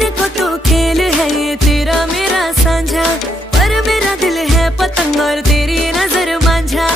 जीवन को तो खेल है, ये तेरा मेरा साझा। पर मेरा दिल है पतंग और तेरी नज़र मांझा।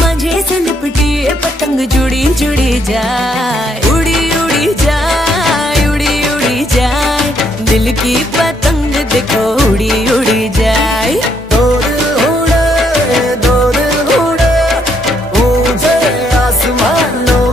मांझे से लिपटी पतंग, जुड़ी जुड़ी जाए। उड़ी उड़ी जाए, उड़ी उड़ी जाए। दिल की पतंग